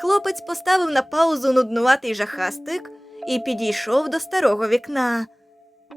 Хлопець поставив на паузу нуднуватий жахастик і підійшов до старого вікна.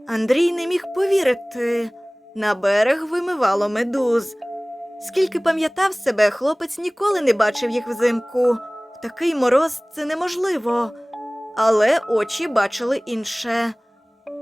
Андрій не міг повірити. На берег вимивало медуз. Скільки пам'ятав себе, хлопець ніколи не бачив їх взимку. В такий мороз це неможливо. Але очі бачили інше.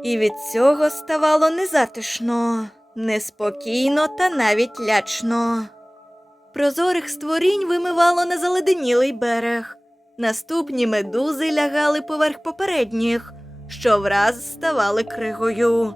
І від цього ставало незатишно, неспокійно та навіть лячно. Прозорих створінь вимивало на заледенілий берег. Наступні медузи лягали поверх попередніх, що враз ставали кригою.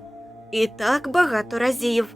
І так багато разів.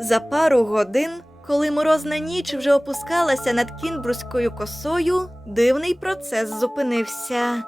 За пару годин, коли морозна ніч вже опускалася над кінбруською косою, дивний процес зупинився.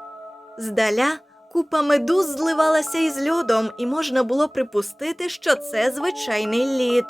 Здаля купа медуз зливалася із льодом, і можна було припустити, що це звичайний лід.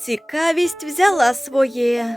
Цікавість взяла своє.